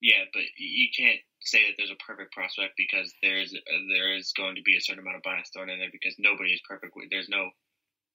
Yeah, but you can't say that there's a perfect prospect because there's there is going to be a certain amount of bias thrown in there because nobody is perfect. There's no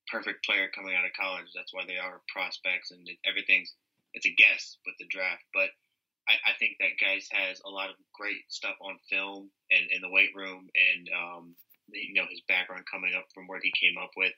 perfect player coming out of college. That's why they are prospects and everything's it's a guess with the draft. But I, I think that Guice has a lot of great stuff on film and in the weight room and um, you know his background coming up from where he came up with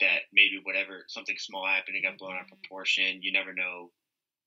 that maybe whatever something small happened, it got blown out of proportion. You never know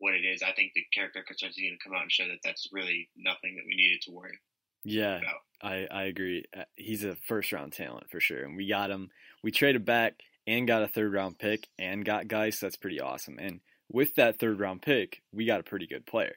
what it is. I think the character concerns is going to come out and show that that's really nothing that we needed to worry. Yeah, about. I I agree. Uh, he's a first round talent for sure, and we got him. We traded back and got a third round pick and got Guice. That's pretty awesome. And with that third round pick, we got a pretty good player.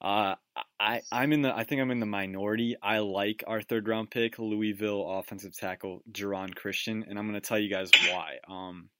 Uh, I I'm in the I think I'm in the minority. I like our third round pick, Louisville offensive tackle Geron Christian, and I'm going to tell you guys why. Um,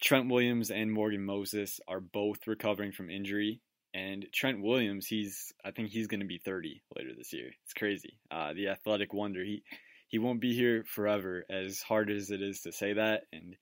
Trent Williams and Morgan Moses are both recovering from injury. And Trent Williams, he's I think he's going to be 30 later this year. It's crazy. Uh, the athletic wonder. He he won't be here forever. As hard as it is to say that, and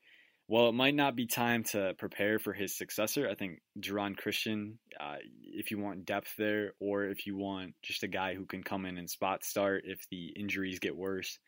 while it might not be time to prepare for his successor, I think Geron Christian, uh, if you want depth there, or if you want just a guy who can come in and spot start if the injuries get worse,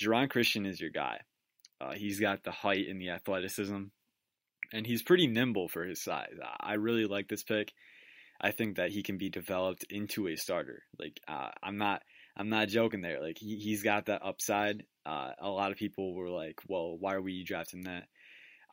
Geron Christian is your guy. Uh, he's got the height and the athleticism and he's pretty nimble for his size. I really like this pick. I think that he can be developed into a starter. Like uh, I'm not I'm not joking there. Like he he's got that upside. Uh, a lot of people were like, "Well, why are we drafting that?"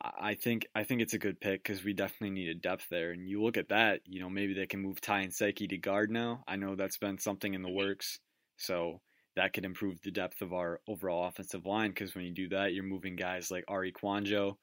I think I think it's a good pick because we definitely need a depth there. And you look at that, you know, maybe they can move Ty Nsekhe to guard now. I know that's been something in the works, so that could improve the depth of our overall offensive line. Because when you do that, you're moving guys like Arie Kouandjio,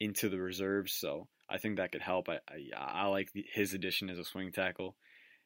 into the reserves. So I think that could help. I I, I like the, his addition as a swing tackle.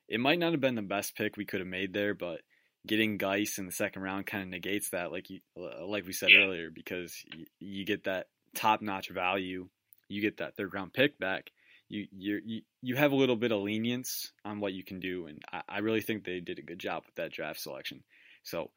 It might not have been the best pick we could have made there, but getting Guice in the second round kind of negates that, like you, like we said yeah. earlier, because you, you get that top notch value, you get that third round pick back. You you you have a little bit of lenience on what you can do, and I, I really think they did a good job with that draft selection. So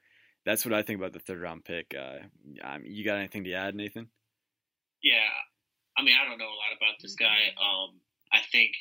that's what I think about the third round pick. Uh, you got anything to add, Nathan? Yeah, I mean, I don't know a lot about this guy. Um, I think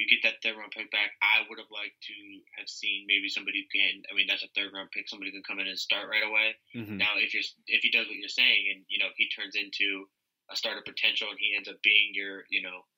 you get that third round pick back. I would have liked to have seen maybe somebody who can. I mean, that's a third round pick. Somebody can come in and start right away. Mm-hmm. Now, if you're if he does what you're saying, and you know he turns into a starter potential, and he ends up being your you know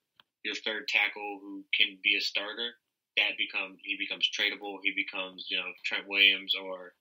your third tackle who can be a starter, that becomes he becomes tradable. He becomes you know Trent Williams or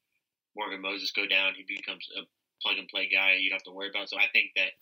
Morgan Moses go down. He becomes a plug and play guy you don't have to worry about. So I think that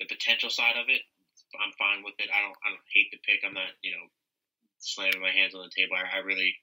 the potential side of it I'm fine with it. I don't I don't hate the pick. I'm not you know slamming my hands on the table. I, I really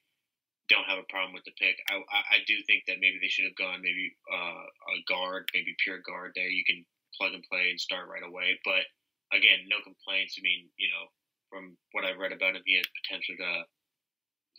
don't have a problem with the pick. I, I, I do think that maybe they should have gone maybe uh, a guard, maybe pure guard there. You can plug and play and start right away. But again, no complaints. I mean, you know, from what I've read about him, he has potential to,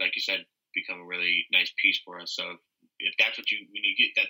like you said, become a really nice piece for us. So if that's what you when you get that,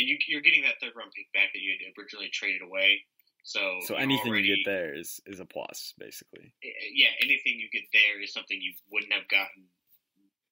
and you, you're getting that third round pick back that you had originally traded away so so anything already, you get there is is a plus, basically. Eh, eh, yeah, anything you get there is something you wouldn't have gotten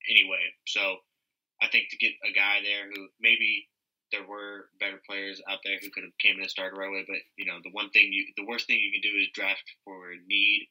anyway. So I think to get a guy there who maybe there were better players out there who could have came in and started right away, but you know the one thing you the worst thing you can do is draft for need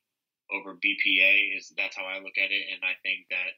over BPA is that's how I look at it, and I think that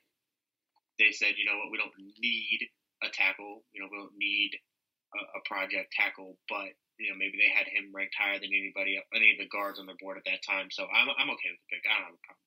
they said you know what we don't need a tackle, you know we don't need a, a project tackle, but you know, maybe they had him ranked higher than anybody, any of the guards on the board at that time. So I'm, I'm okay with the pick. I don't have a problem.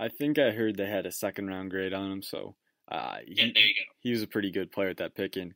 I think I heard they had a second round grade on him, so uh, he, yeah, there you go. He was a pretty good player at that pick, and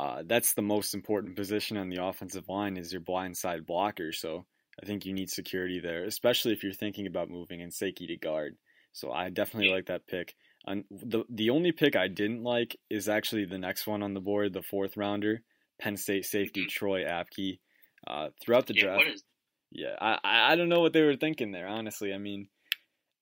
uh, that's the most important position on the offensive line is your blind side blocker. So I think you need security there, especially if you're thinking about moving Nsekhe to guard. So I definitely yeah. like that pick. And the the only pick I didn't like is actually the next one on the board, the fourth rounder, Penn State safety mm-hmm. Troy Apke. Uh, throughout the yeah, draft, yeah, I I don't know what they were thinking there. Honestly, I mean,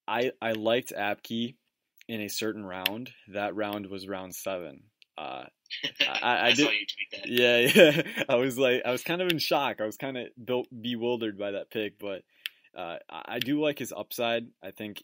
I I liked Apke in a certain round. That round was round seven. Uh, I, I, I did. Yeah, yeah. I was like, I was kind of in shock. I was kind of built bewildered by that pick, but uh, I do like his upside. I think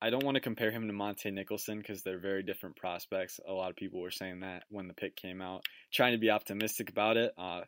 I don't want to compare him to Montae Nicholson because they're very different prospects. A lot of people were saying that when the pick came out, trying to be optimistic about it. Uh,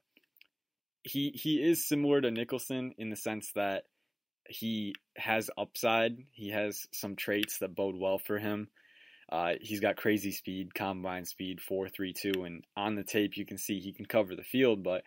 he he is similar to Nicholson in the sense that he has upside. He has some traits that bode well for him. Uh, he's got crazy speed, combine speed, four three two, and on the tape you can see he can cover the field, but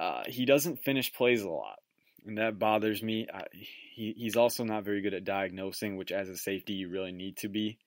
uh, he doesn't finish plays a lot, and that bothers me. Uh, he he's also not very good at diagnosing, which as a safety you really need to be.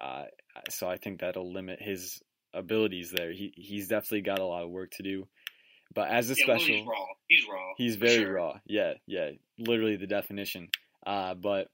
Uh, so I think that'll limit his abilities there. He he's definitely got a lot of work to do. But as a yeah, special, he's raw. He's raw. He's very sure. raw. Yeah, yeah, literally the definition. Uh, but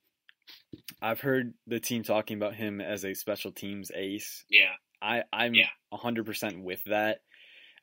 I've heard the team talking about him as a special teams ace. Yeah, I I'm Yeah. a hundred percent with that.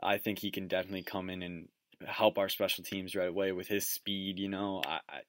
I think he can definitely come in and help our special teams right away with his speed. You know, I, I,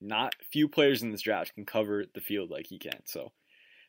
not few players in this draft can cover the field like he can. So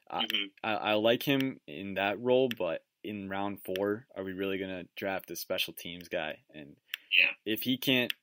Uh, hmm I, I like him in that role, but in round four, are we really going to draft a special teams guy? And Yeah. if he can't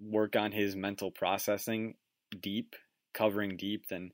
work on his mental processing deep, covering deep, then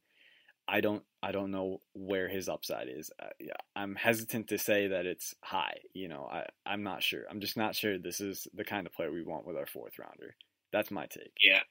I don't I don't know where his upside is. Uh, yeah, I'm hesitant to say that it's high. You know, I I'm not sure. I'm just not sure this is the kind of player we want with our fourth rounder. That's my take. Yeah,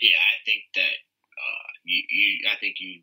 yeah. I think that uh, you, you, I think you,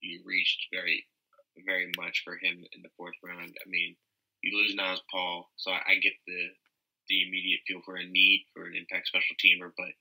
you reached very, very much for him in the fourth round. I mean, you lose Niles Paul, so I, I get the, the immediate feel for a need for an impact special teamer, but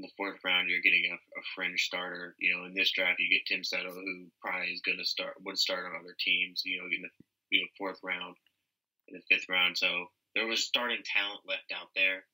in the fourth round, you're getting a, a fringe starter. You know, in this draft, you get Tim Settle, who probably is going to start, would start on other teams. You know, in the you know, fourth round, in the fifth round. So there was starting talent left out there.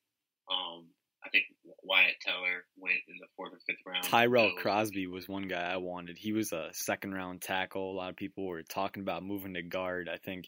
Um, I think Wyatt Teller went in the fourth or fifth round. Tyrell So, Crosby was one guy I wanted. He was a second round tackle. A lot of people were talking about moving to guard. I think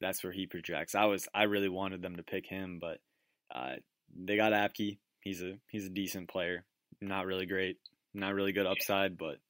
that's where he projects. I was I really wanted them to pick him, but uh, they got Apke. He's a he's a decent player. Not really great. Not really good upside, but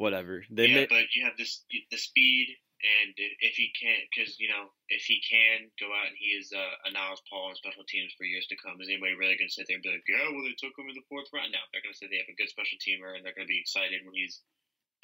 whatever. They yeah, made, but you have this the speed, and if, if he can't, because you know, if he can go out and he is uh, a Niles Paul on special teams for years to come, is anybody really going to sit there and be like, yeah, well, they took him in the fourth round? No, they're going to say they have a good special teamer, and they're going to be excited when he's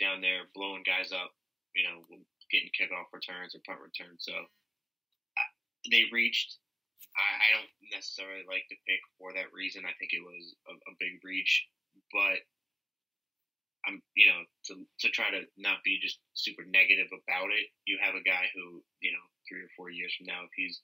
down there blowing guys up, you know, getting kickoff returns or punt returns. So they reached. I, I don't necessarily like the pick for that reason. I think it was a, a big reach, but I'm, you know, to to try to not be just super negative about it. You have a guy who, you know, three or four years from now, if he's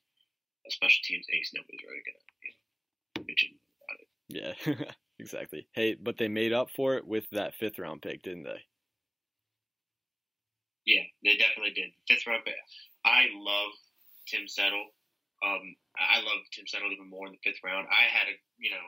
a special teams ace, nobody's really gonna, you know, mention about it. yeah, exactly. Hey, but they made up for it with that fifth round pick, didn't they? Yeah, they definitely did. Fifth round pick. I love Tim Settle. Um, I love Tim Settle even more in the fifth round. I had a, you know,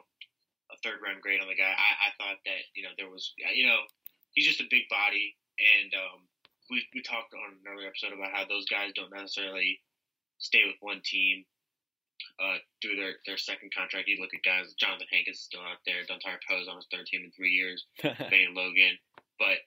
a third round grade on the guy. I, I thought that, you know, there was, you know, he's just a big body, and um, we we talked on an earlier episode about how those guys don't necessarily stay with one team uh, through their, their second contract. You look at guys, Johnathan Hankins is still out there, Dontari Poe's on his third team in three years, Bennie Logan. But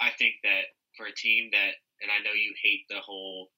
I think that for a team that, and I know you hate the whole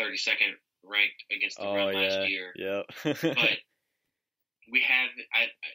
32nd ranked against the oh run yeah, last year, yep. but we have, I, I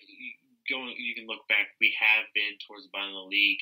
going, you can look back, we have been towards the bottom of the league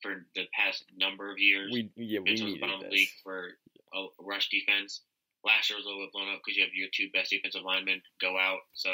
for the past number of years. we yeah we been towards the bottom of the league for a rush defense. Last year was a little bit blown up because you have your two best defensive linemen go out, so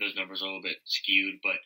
those numbers are a little bit skewed. But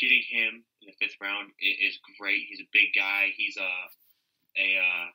getting him in the fifth round is great. He's a big guy. He's a a uh,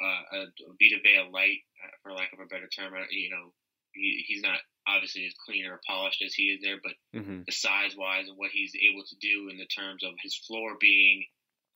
uh, a Vita Vea light, uh, for lack of a better term. Uh, You know, he, he's not obviously as clean or polished as he is there, but hmm the size wise and what he's able to do in the terms of his floor being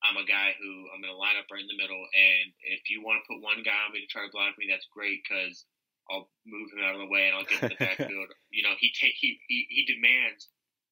I'm a guy who I'm going to line up right in the middle, and if you want to put one guy on me to try to block me, that's great because I'll move him out of the way and I'll get in the backfield. You know, he take he, he he demands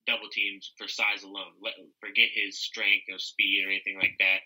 double teams for size alone. Let forget his strength or speed or anything like that.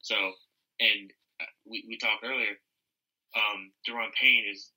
So, and we we talked earlier. Um, Da'Ron Payne is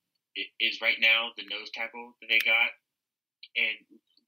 is right now the nose tackle that they got, and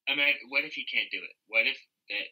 I mean, what if he can't do it? What if that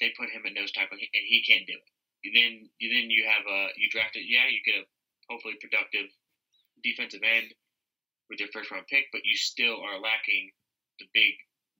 they put him at nose tackle and he can't do it? Then then you have a you draft it. Yeah, you get a hopefully productive defensive end with your first round pick, but you still are lacking the big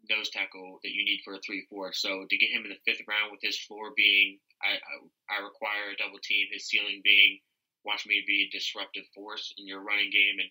nose tackle that you need for a three four. So to get him in the fifth round with his floor being I I, I require a double team, his ceiling being watch me be a disruptive force in your running game and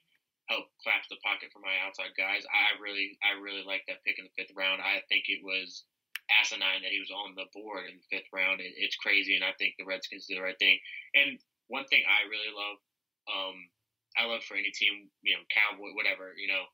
help collapse the pocket for my outside guys. I really I really like that pick in the fifth round. I think it was asinine that he was on the board in the fifth round. It, it's crazy, and I think the Redskins did the right thing. And one thing I really love, um, I love for any team, you know, Cowboy, whatever, you know,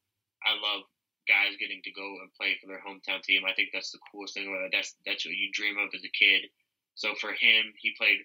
I love guys getting to go and play for their hometown team. I think that's the coolest thing. That's that's what you dream of as a kid. So for him, he played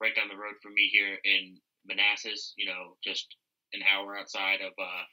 right down the road from me here in Manassas. You know, just an hour outside of uh,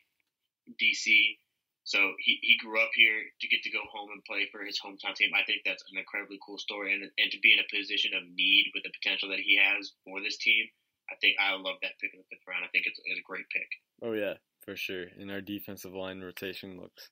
DC. So he, he grew up here to get to go home and play for his hometown team. I think that's an incredibly cool story, and and to be in a position of need with the potential that he has for this team, I think I love that pick in the fifth round. I think it's, it's a great pick. Oh yeah, for sure. And our defensive line rotation looks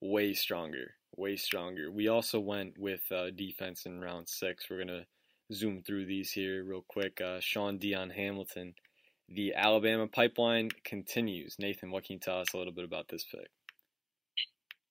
way stronger, way stronger. We also went with uh, defense in round six. We're gonna zoom through these here real quick. Uh, Shaun Dion Hamilton. The Alabama pipeline continues. Nathan, what can you tell us a little bit about this pick?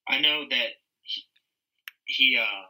I know that he, he uh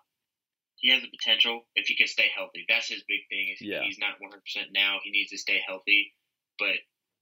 he has the potential if he can stay healthy. That's his big thing. Is yeah. he's not 100 percent now. He needs to stay healthy, but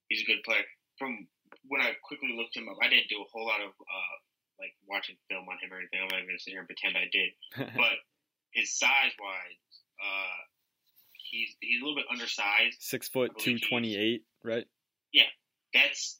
he's a good player. From when I quickly looked him up, I didn't do a whole lot of uh, like watching film on him or anything. I'm not even gonna sit here and pretend I did. but his size wise, uh, he's he's a little bit undersized. Six foot two twenty eight, right? Yeah, that's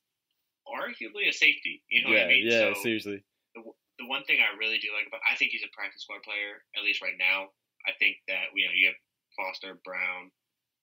arguably a safety. You know yeah, what I mean? Yeah, so seriously. The, the one thing I really do like about I think he's a practice squad player at least right now. I think that you know you have Foster, Brown,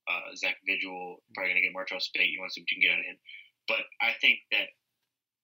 uh, Zach Vigil, probably gonna get Martrell Spaight. You want to see what you can get out of him, but I think that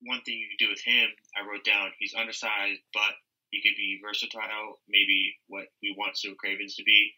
one thing you can do with him, I wrote down, he's undersized, but he could be versatile, maybe what we want Su'a Cravens to be.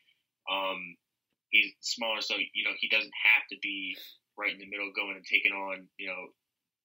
Um, he's smaller, so you know he doesn't have to be right in the middle, going and taking on you know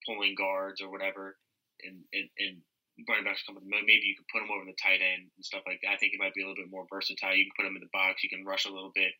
pulling guards or whatever, and and, and running backs come. Maybe you could put him over the tight end and stuff like that. I think he might be a little bit more versatile. You can put him in the box. You can rush a little bit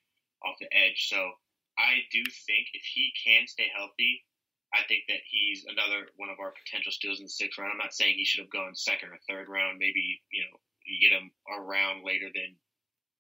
off the edge. So I do think if he can stay healthy, I think that he's another one of our potential steals in the sixth round. I'm not saying he should have gone second or third round. Maybe you know you get him around later than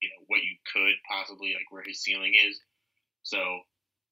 you know what you could possibly like where his ceiling is. So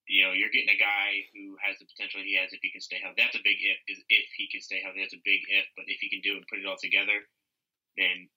you know you're getting a guy who has the potential he has if he can stay healthy. That's a big if. Is if he can stay healthy. That's a big if. But if he can do it and put it all together, then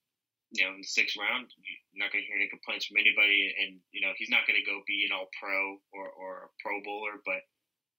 you know in the sixth round you're not going to hear any complaints from anybody. And you know he's not going to go be an all pro or or a pro bowler, but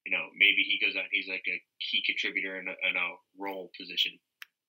you know, maybe he goes out. He's like a key contributor in a, in a role position.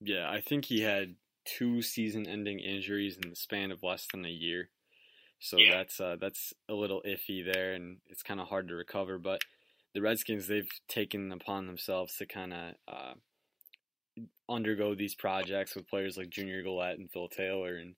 Yeah, I think he had two season-ending injuries in the span of less than a year. So Yeah. that's uh, that's a little iffy there, and it's kind of hard to recover. But the Redskins, they've taken upon themselves to kind of uh, undergo these projects with players like Junior Galette and Phil Taylor, and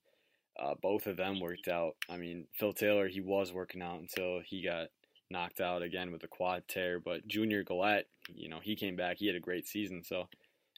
uh, both of them worked out. I mean, Phil Taylor, he was working out until he got knocked out again with a quad tear, but Junior Galette, you know, he came back. He had a great season, so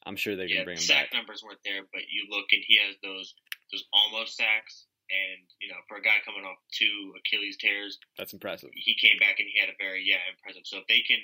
I'm sure they can yeah, bring him sack back. numbers weren't there, but you look and he has those those almost sacks. And you know, for a guy coming off two Achilles tears, That's impressive. he came back and he had a very yeah impressive. So if they can,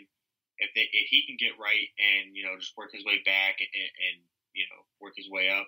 if they if he can get right and you know just work his way back and, and you know work his way up,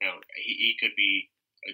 you know he, he could be a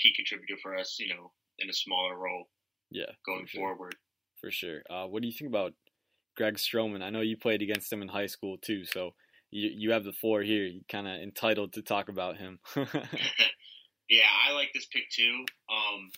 key contributor for us. You know, in a smaller role Yeah, going for sure. forward. For sure. Uh, what do you think about Greg Stroman? I know you played against him in high school too, so you you have the floor here. You kind of entitled to talk about him. yeah, I like this pick too. Um,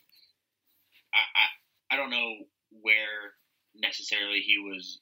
I, I I don't know where necessarily he was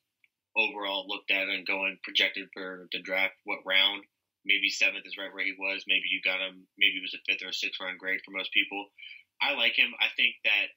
overall looked at and going projected for the draft. What round? Maybe seventh is right where he was. Maybe you got him. Maybe it was a fifth or a sixth round grade for most people. I like him. I think that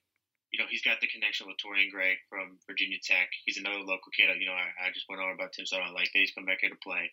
you know he's got the connection with Torrian Gray from Virginia Tech. He's another local kid. You know, I, I just went on about Tim, so I like that he's come back here to play.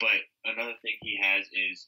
But another thing he has is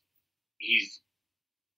he's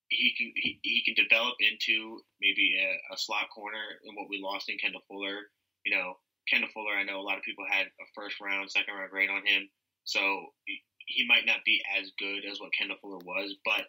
he can he, he can develop into maybe a, a slot corner in what we lost in Kendall Fuller. You know, Kendall Fuller. I know a lot of people had a first round, second round grade on him, so he, he might not be as good as what Kendall Fuller was. But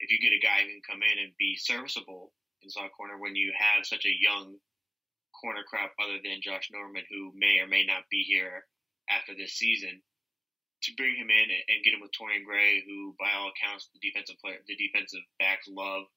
if you get a guy who can come in and be serviceable in slot corner when you have such a young corner crop other than Josh Norman, who may or may not be here after this season, to bring him in and get him with Torrian Gray, who by all accounts the defensive player, the defensive backs love.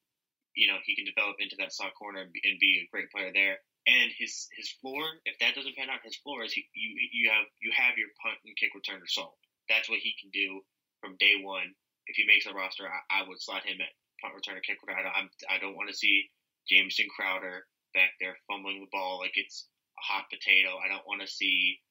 You know, he can develop into that slot corner and be, a great player there. And his his floor, if that doesn't pan out, his floor is he, you you have you have your punt and kick returner solved. That's what he can do from day one. If he makes the roster, I, I would slot him at punt returner, kick returner. I, I don't want to see Jamison Crowder back there fumbling the ball like it's a hot potato. I don't want to see